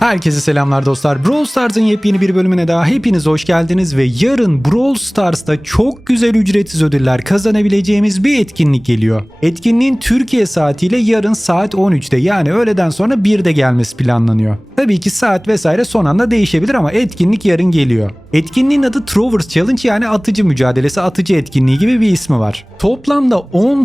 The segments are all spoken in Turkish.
Herkese selamlar dostlar. Brawl Stars'ın yepyeni bir bölümüne daha hepiniz hoş geldiniz ve yarın Brawl Stars'ta çok güzel ücretsiz ödüller kazanabileceğimiz bir etkinlik geliyor. Etkinliğin Türkiye saatiyle yarın saat 13'te yani öğleden sonra 1'de gelmesi planlanıyor. Tabii ki saat vesaire son anda değişebilir ama etkinlik yarın geliyor. Etkinliğin adı Throwers Challenge yani atıcı mücadelesi, atıcı etkinliği gibi bir ismi var. Toplamda 10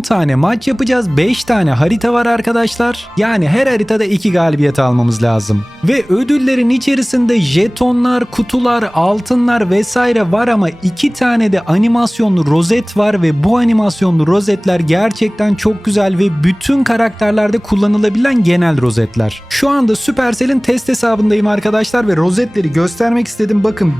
tane maç yapacağız, 5 tane harita var arkadaşlar. Yani her haritada 2 galibiyet almamız lazım. Ve ödüllerin içerisinde jetonlar, kutular, altınlar vesaire var ama 2 tane de animasyonlu rozet var ve bu animasyonlu rozetler gerçekten çok güzel ve bütün karakterlerde kullanılabilen genel rozetler. Şu anda Supercell'in test hesabındayım arkadaşlar ve rozetleri göstermek istedim. Bakın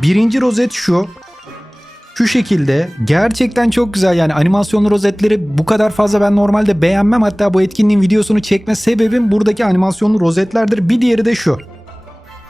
birinci rozet şu. Şu şekilde gerçekten çok güzel yani animasyonlu rozetleri bu kadar fazla ben normalde beğenmem. Hatta bu etkinliğin videosunu çekme sebebim buradaki animasyonlu rozetlerdir. Bir diğeri de şu.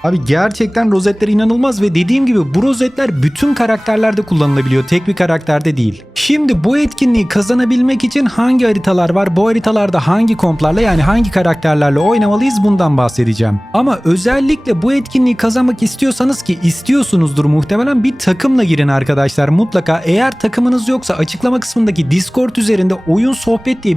Abi gerçekten rozetler inanılmaz ve dediğim gibi bu rozetler bütün karakterlerde kullanılabiliyor. Tek bir karakterde değil. Şimdi bu etkinliği kazanabilmek için hangi haritalar var? Bu haritalarda hangi komplarla yani hangi karakterlerle oynamalıyız bundan bahsedeceğim. Ama özellikle bu etkinliği kazanmak istiyorsanız ki istiyorsunuzdur muhtemelen bir takımla girin arkadaşlar mutlaka. Eğer takımınız yoksa açıklama kısmındaki Discord üzerinde Oyun Sohbet diye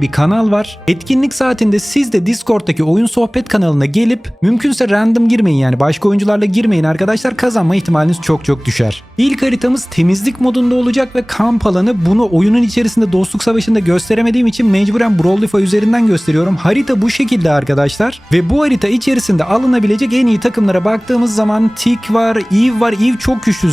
bir kanal var. Etkinlik saatinde siz de Discord'daki Oyun Sohbet kanalına gelip mümkünse random girmeyin yani başka oyuncularla girmeyin arkadaşlar kazanma ihtimaliniz çok çok düşer. İlk haritamız temizlik modunda olacak ve kamp alanı bunu oyunun içerisinde dostluk savaşında gösteremediğim için mecburen Brawlify üzerinden gösteriyorum. Harita bu şekilde arkadaşlar ve bu harita içerisinde alınabilecek en iyi takımlara baktığımız zaman Tick var, Eve var. Eve çok güçlü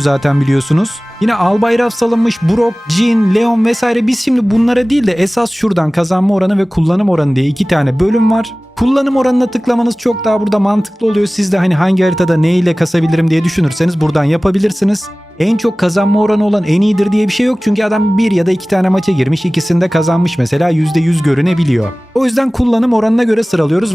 zaten biliyorsunuz. Yine Albayraf salınmış, Brock, Jin, Leon vesaire biz şimdi bunlara değil de esas şuradan kazanma oranı ve kullanım oranı diye iki tane bölüm var. Kullanım oranına tıklamanız çok daha burada mantıklı oluyor. Siz de hani hangi haritada ne ile kasabilirim diye düşünürseniz buradan yapabilirsiniz. En çok kazanma oranı olan en iyidir diye bir şey yok. Çünkü adam bir ya da iki tane maça girmiş. ikisinde kazanmış mesela %100 görünebiliyor. O yüzden kullanım oranına göre sıralıyoruz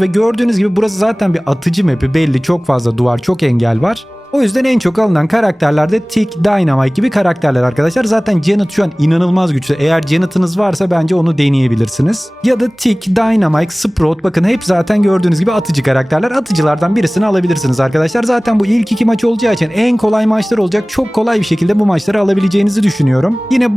ve gördüğünüz gibi burası zaten bir atıcı map'i belli. Çok fazla duvar, çok engel var. O yüzden en çok alınan karakterlerde Tick, Dynamite gibi karakterler arkadaşlar. Zaten Janet şu an inanılmaz güçlü. Eğer Janet'ınız varsa bence onu deneyebilirsiniz. Ya da Tick, Dynamite, Sprout bakın hep zaten gördüğünüz gibi atıcı karakterler. Atıcılardan birisini alabilirsiniz arkadaşlar. Zaten bu ilk iki maç olacağı için en kolay maçlar olacak. Çok kolay bir şekilde bu maçları alabileceğinizi düşünüyorum. Yine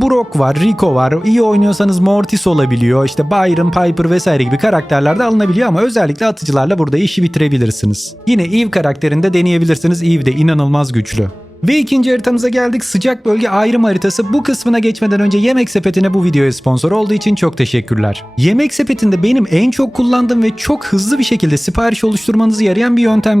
Brock var, Rico var. İyi oynuyorsanız Mortis olabiliyor. İşte Byron, Piper vesaire gibi karakterler de alınabiliyor ama özellikle atıcılarla burada işi bitirebilirsiniz. Yine Eve karakterinde deneyebilirsiniz. Eve de inanılmaz güçlü. Ve ikinci haritamıza geldik. Sıcak bölge ayrım haritası. Bu kısmına geçmeden önce Yemek Sepeti'ne bu videoya sponsor olduğu için çok teşekkürler. Yemek Sepeti'nde benim en çok kullandığım ve çok hızlı bir şekilde sipariş oluşturmanızı yarayan bir yöntem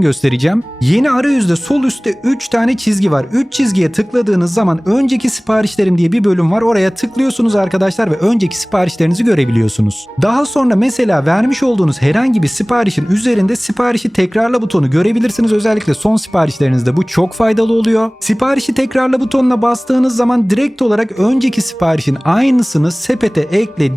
göstereceğim. Yeni arayüzde sol üstte 3 tane çizgi var. 3 çizgiye tıkladığınız zaman önceki siparişlerim diye bir bölüm var. Oraya tıklıyorsunuz arkadaşlar ve önceki siparişlerinizi görebiliyorsunuz. Daha sonra mesela vermiş olduğunuz herhangi bir siparişin üzerinde siparişi tekrarla butonu görebilirsiniz. Özellikle son siparişlerinizde bu çok faydalı oluyor. Siparişi tekrarla butonuna bastığınız zaman direkt olarak önceki siparişin aynısını sepete ekle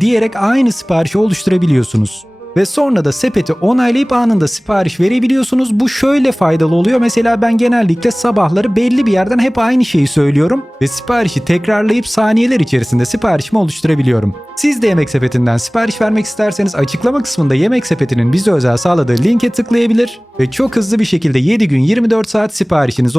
diyerek aynı siparişi oluşturabiliyorsunuz. Ve sonra da sepeti onaylayıp anında sipariş verebiliyorsunuz. Bu şöyle faydalı oluyor. Mesela ben genellikle sabahları belli bir yerden hep aynı şeyi söylüyorum ve siparişi tekrarlayıp saniyeler içerisinde siparişimi oluşturabiliyorum. Siz de Yemek Sepeti'nden sipariş vermek isterseniz açıklama kısmında Yemek Sepeti'nin bize özel sağladığı linke tıklayabilir ve çok hızlı bir şekilde 7 gün 24 saat siparişinizi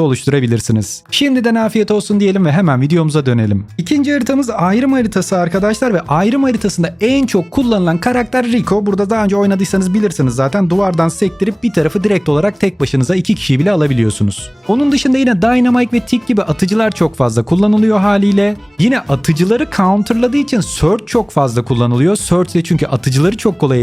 oluşturabilirsiniz. Şimdiden afiyet olsun diyelim ve hemen videomuza dönelim. İkinci haritamız ayrım haritası arkadaşlar ve ayrım haritasında en çok kullanılan karakter Rico. Burada daha önce oynadıysanız bilirsiniz zaten duvardan sektirip bir tarafı direkt olarak tek başınıza iki kişiyi bile alabiliyorsunuz. Onun dışında yine Dynamite ve Tick gibi atıcılar çok fazla kullanılıyor haliyle. Yine atıcıları counterladığı için Surge çok fazla kullanılıyor. Surge ile çünkü atıcıları çok kolay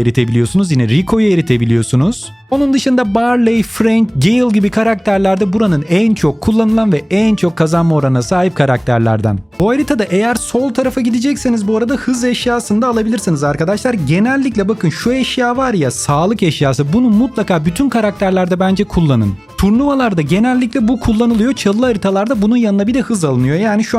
eritebiliyorsunuz. Yine Rico'yu eritebiliyorsunuz. Onun dışında Barley, Frank, Gale gibi karakterler de buranın en çok kullanılan ve en çok kazanma oranına sahip karakterlerden. Bu haritada eğer sol tarafa gidecekseniz bu arada hız eşyasını da alabilirsiniz arkadaşlar. Genellikle bakın şu eşya var ya sağlık eşyası bunu mutlaka bütün karakterlerde bence kullanın. Turnuvalarda genellikle bu kullanılıyor. Çalı haritalarda bunun yanına bir de hız alınıyor. Yani şu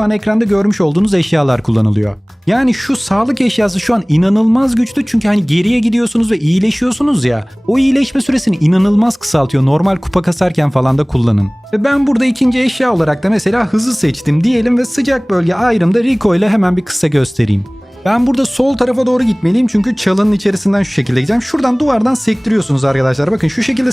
an ekranda görmüş olduğunuz eşyalar kullanılıyor. Yani şu sağlık eşyası şu an inanılmaz güçlü çünkü hani geriye gidiyorsunuz ve iyileşiyorsunuz ya. O iyileşme süresini inanılmaz kısaltıyor. Normal kupa kasarken falan da kullanın. Ve ben burada ikinci eşya olarak da mesela hızı seçtim diyelim ve sıcak bölge ayrımda Rico ile hemen bir kısa göstereyim. Ben burada sol tarafa doğru gitmeliyim çünkü çalının içerisinden şu şekilde gideceğim. Şuradan duvardan sektiriyorsunuz arkadaşlar. Bakın şu şekilde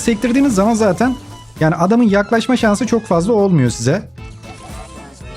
sektirdiğiniz zaman zaten Yani adamın yaklaşma şansı çok fazla olmuyor size.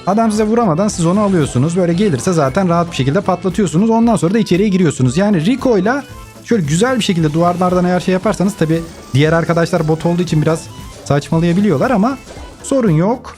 Adam size vuramadan siz onu alıyorsunuz. Böyle gelirse zaten rahat bir şekilde patlatıyorsunuz. Ondan sonra da içeriye giriyorsunuz. Yani Rico'yla şöyle güzel bir şekilde duvarlardan eğer şey yaparsanız tabi diğer arkadaşlar bot olduğu için biraz saçmalayabiliyorlar ama sorun yok.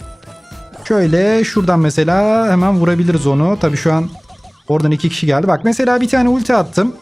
Şöyle şuradan mesela hemen vurabiliriz onu. Tabi şu an oradan iki kişi geldi. Bak mesela bir tane ulti attım.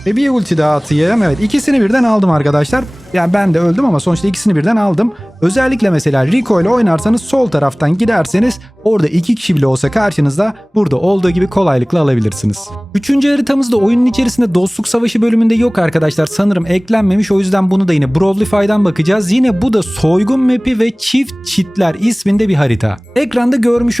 E bir ulti daha atayım. Evet ikisini birden aldım arkadaşlar. Yani ben de öldüm ama sonuçta ikisini birden aldım. Özellikle mesela Rico ile oynarsanız sol taraftan giderseniz orada iki kişi bile olsa karşınızda burada olduğu gibi kolaylıkla alabilirsiniz. Üçüncü haritamızda oyunun içerisinde dostluk savaşı bölümünde yok arkadaşlar. Sanırım eklenmemiş o yüzden bunu da yine Brawlify'dan bakacağız. Yine bu da soygun map'i ve çift çitler isminde bir harita. Ekranda görmüş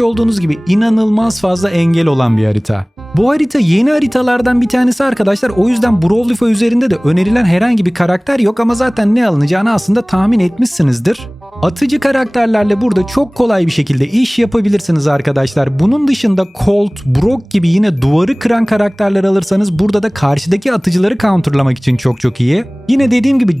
olduğunuz gibi inanılmaz fazla engel olan bir harita. Bu harita yeni haritalardan bir tanesi arkadaşlar. O yüzden Brawlify üzerinde de önerilen herhangi bir karakter yok ama zaten ne alınacağını aslında tahmin etmişsinizdir. Atıcı karakterlerle burada çok kolay bir şekilde iş yapabilirsiniz arkadaşlar. Bunun dışında Colt, Brock gibi yine duvarı kıran karakterler alırsanız burada da karşıdaki atıcıları counterlamak için çok çok iyi. Yine dediğim gibi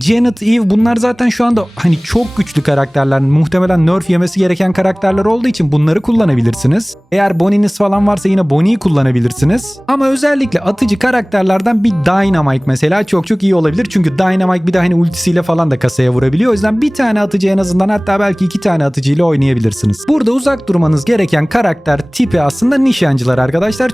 Janet, Eve bunlar zaten şu anda hani çok güçlü karakterler. Muhtemelen nerf yemesi gereken karakterler olduğu için bunları kullanabilirsiniz. Eğer Bonnie'niz falan varsa yine Bonnie'yi kullanabilirsiniz. Ama özellikle atıcı karakterlerden bir Dynamite mesela çok çok iyi olabilir. Çünkü Dynamite bir de hani ultisiyle falan da kasaya vurabiliyor. O yüzden bir tane atıcı en azından hatta belki iki tane atıcıyla oynayabilirsiniz. Burada uzak durmanız gereken karakter tipi aslında nişancılar arkadaşlar.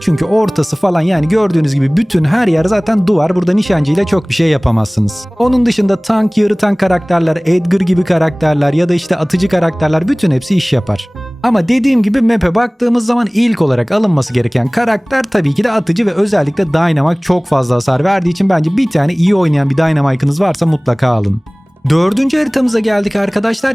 Çünkü ortası falan yani gördüğünüz gibi bütün her yer zaten duvar. Burada nişancıyla çok bir şey yapamazsınız. Onun dışında tank, yarı tank karakterler, Edgar gibi karakterler ya da işte atıcı karakterler bütün hepsi iş yapar. Ama dediğim gibi map'e baktığımız zaman ilk olarak alınması gereken karakter tabii ki de atıcı ve özellikle Dynamite çok fazla hasar verdiği için bence bir tane iyi oynayan bir Dynamite'ınız varsa mutlaka alın. Dördüncü haritamıza geldik arkadaşlar.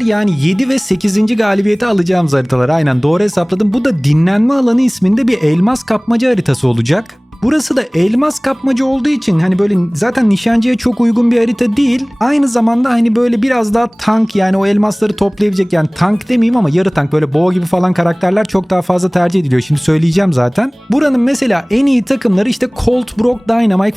Yani 7 ve 8. galibiyeti alacağımız haritalar. Aynen doğru hesapladım. Bu da dinlenme alanı isminde bir elmas kapmaca haritası olacak. Burası da elmas kapmaca olduğu için hani böyle zaten nişancıya çok uygun bir harita değil. Aynı zamanda hani böyle biraz daha tank yani o elmasları toplayabilecek yani tank demeyeyim ama yarı tank böyle boğa gibi falan karakterler çok daha fazla tercih ediliyor. Şimdi söyleyeceğim zaten. Buranın mesela en iyi takımları işte Colt, Brock, Dynamite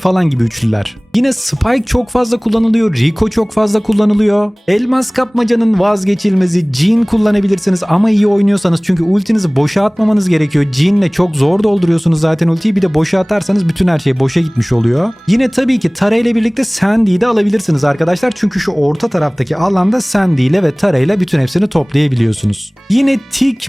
falan gibi üçlüler. Yine Spike çok fazla kullanılıyor. Rico çok fazla kullanılıyor. Elmas kapmacanın vazgeçilmezi Jean kullanabilirsiniz ama iyi oynuyorsanız çünkü ultinizi boşa atmamanız gerekiyor. Jean'le çok zor dolduruyorsunuz zaten ultiyi bir de boşa atarsanız bütün her şey boşa gitmiş oluyor. Yine tabii ki Tara ile birlikte Sandy'yi de alabilirsiniz arkadaşlar. Çünkü şu orta taraftaki alanda Sandy ile ve Tara ile bütün hepsini toplayabiliyorsunuz. Yine Tick,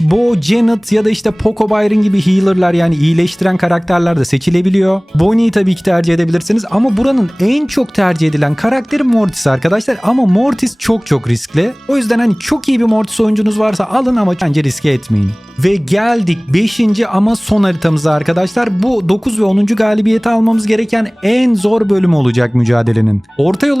Bo, Janet ya da işte Poco Byron gibi healer'lar yani iyileştiren karakterler de seçilebiliyor. Bonnie'yi tabii ki tercih edebilirsiniz ama buranın en çok tercih edilen karakteri Mortis arkadaşlar ama Mortis çok çok riskli. O yüzden hani çok iyi bir Mortis oyuncunuz varsa alın ama bence riske etmeyin. Ve geldik 5. ama son haritamıza arkadaşlar. Bu 9 ve 10. galibiyeti almamız gereken en zor bölüm olacak mücadelenin. Orta yol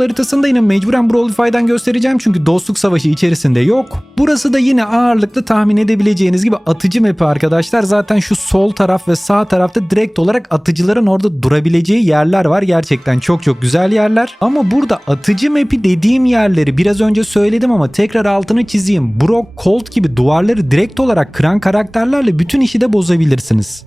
haritasında yine mecburen Brawlify'dan göstereceğim çünkü dostluk savaşı içerisinde yok. Burası da yine ağırlıklı tahmin edebileceğiniz gibi atıcı map'i arkadaşlar. Zaten şu sol taraf ve sağ tarafta direkt olarak atıcıların orada durabileceği yerler var. Gerçekten çok çok güzel yerler. Ama burada atıcı map'i dediğim yerleri biraz önce söyledim ama tekrar altını çizeyim. Brock, Colt gibi duvarları direkt olarak kıran karakterlerle bütün işi de bozabilirsiniz.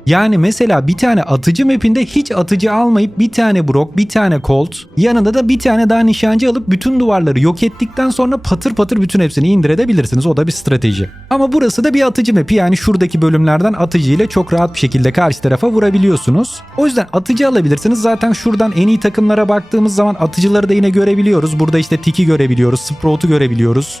Yani mesela bir tane atıcı map'inde hiç atıcı almayıp bir tane Brock, bir tane Colt, yanında da bir tane daha nişancı alıp bütün duvarları yok ettikten sonra patır patır bütün hepsini indirebilirsiniz. O da bir strateji. Ama burası da bir atıcı map'i yani şuradaki bölümlerden atıcı ile çok rahat bir şekilde karşı tarafa vurabiliyorsunuz. O yüzden atıcı alabilirsiniz. Zaten şuradan en iyi takımlara baktığımız zaman atıcıları da yine görebiliyoruz. Burada işte Tiki görebiliyoruz, Sprout'u görebiliyoruz.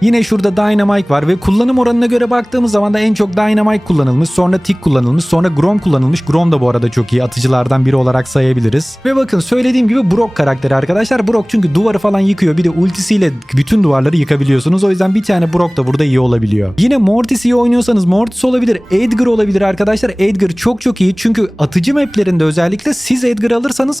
Yine şurada Dynamite var ve kullanım oranına göre baktığımız zaman da en çok Dynamite kullanılmış, sonra Tik kullanılmış, sonra Grom kullanılmış. Grom da bu arada çok iyi atıcılardan biri olarak sayabiliriz. Ve bakın söylediğim gibi Brock karakteri arkadaşlar. Brock çünkü duvarı falan yıkıyor. Bir de ultisiyle bütün duvarları yıkabiliyorsunuz. O yüzden bir tane Brock da burada iyi olabiliyor. Yine Mortis iyi oynuyorsanız Mortis olabilir. Edgar olabilir arkadaşlar. Edgar çok çok iyi. Çünkü atıcı maplerinde özellikle siz Edgar alırsanız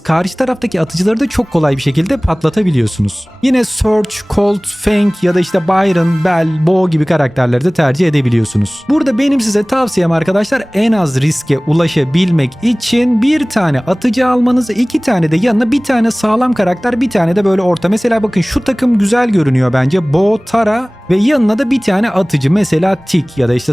karşı taraftaki atıcıları da çok kolay bir şekilde patlatabiliyorsunuz. Yine Search, Colt, Fang ya da işte Byron, Bell, Bo gibi karakterleri de tercih edebiliyorsunuz. Burada benim size tavsiyem arkadaşlar en az riske ulaşabilmek için bir tane atıcı almanız, iki tane de yanına bir tane sağlam karakter, bir tane de böyle orta. Mesela bakın şu takım güzel görünüyor bence. Bo, Tara Ve yanına da bir tane atıcı mesela Tik ya da işte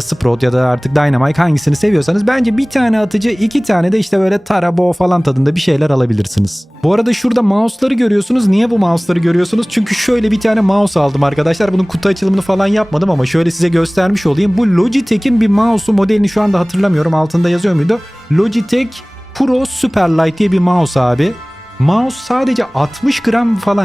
Sprout ya da artık Dynamite hangisini seviyorsanız bence bir tane atıcı iki tane de işte böyle Tarabo falan tadında bir şeyler alabilirsiniz. Bu arada şurada mouse'ları görüyorsunuz. Niye bu mouse'ları görüyorsunuz? Çünkü şöyle bir tane mouse aldım arkadaşlar. Bunun kutu açılımını falan yapmadım ama şöyle size göstermiş olayım. Bu Logitech'in bir mouse'u modelini şu anda hatırlamıyorum. Altında yazıyor muydu? Logitech Pro Superlight diye bir mouse abi. Mouse sadece 60 gram falan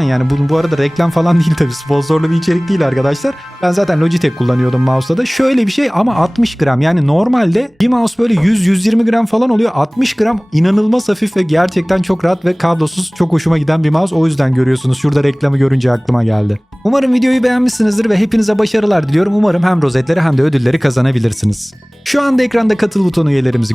yani bu, bu arada reklam falan değil tabii sponsorlu bir içerik değil arkadaşlar. Ben zaten Logitech kullanıyordum mouse'da da şöyle bir şey ama 60 gram yani normalde bir mouse böyle 100-120 gram falan oluyor 60 gram inanılmaz hafif ve gerçekten çok rahat ve kablosuz çok hoşuma giden bir mouse o yüzden görüyorsunuz şurada reklamı görünce aklıma geldi. Umarım videoyu beğenmişsinizdir ve hepinize başarılar diliyorum. Umarım hem rozetleri hem de ödülleri kazanabilirsiniz. Şu anda ekranda katıl butonu üyelerimizi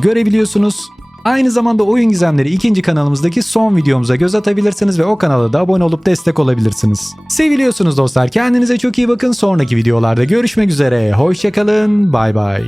görebiliyorsunuz. Aynı zamanda Oyun Gizemleri ikinci kanalımızdaki son videomuza göz atabilirsiniz ve o kanala da abone olup destek olabilirsiniz. Seviliyorsunuz dostlar. Kendinize çok iyi bakın. Sonraki videolarda görüşmek üzere. Hoşçakalın. Bay bay.